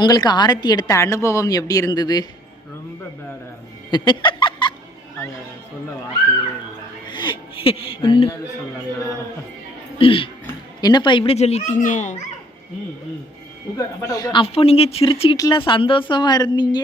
உங்களுக்கு ஆரத்தி எடுத்த அனுபவம் எப்படி இருந்தது? ரொம்ப என்னப்பா இப்படி சொல்லிட்டீங்க? அப்போ நீங்க சிரிச்சுக்கிட்டுலாம் சந்தோஷமா இருந்தீங்க?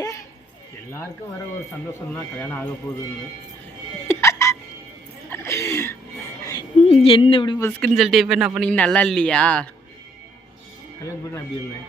எல்லாருக்கும் வர ஒரு சந்தோஷம் தான் கல்யாணம் ஆக போகுதுன்னு. என்ன இப்படி புஸ்குன்னு சொல்லிட்டு இப்போ என்ன பண்ணீங்க? நல்லா இல்லையா? கல்யாணம் பண்ணி எப்படி இருந்தேன்.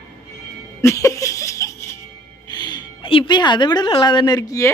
இப்போ அதை விட நல்லா தானே இருக்கியே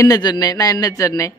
என்ன சொன்னேன் நான் என்ன சொன்னேன்?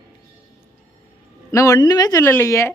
நான் ஒண்ணுமே சொல்லலையே.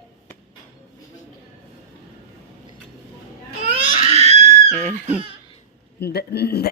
இந்த இந்த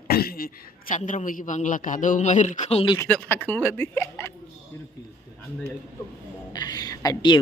சந்திரமுகி பங்களா கதவு மாதிரி இருக்கும். உங்களுக்கு இதை பார்க்கும்போது.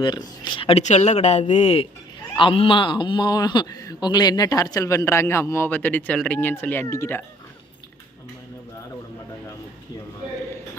வரும் அப்படி சொல்லக்கூடாது. அம்மா அம்மா உங்களை என்ன டார்ச்சர் பண்ணுறாங்க அம்மாவை பற்றி சொல்கிறீங்கன்னு சொல்லி அடிக்கிறா.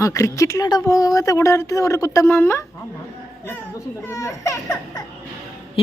ஆ கிரிக்கெட் விளாட போகாத விடுறது ஒரு குத்தமாம்மா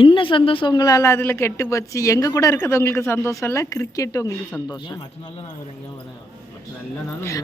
என்ன சந்தோஷம் உங்களால்? அதில் கெட்டு போச்சு. எங்கள் கூட இருக்கிறது உங்களுக்கு சந்தோஷம் இல்லை? கிரிக்கெட் உங்களுக்கு சந்தோஷம்.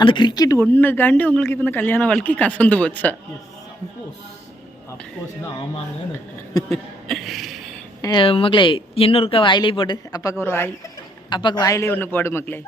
அந்த கிரிக்கெட் ஒன்றுக்காண்டு உங்களுக்கு இப்போ இந்த கல்யாண வாழ்க்கை கசந்து போச்சா? மக்களே இன்னொருக்கா வாயிலே போடு. அப்பாவுக்கு ஒரு வாயில். அப்பாவுக்கு வாயிலே ஒன்று போடு மக்களே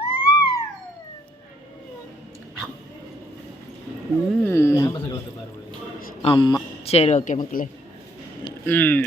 ஆமாம் சரி ஓகே மக்களே ம்.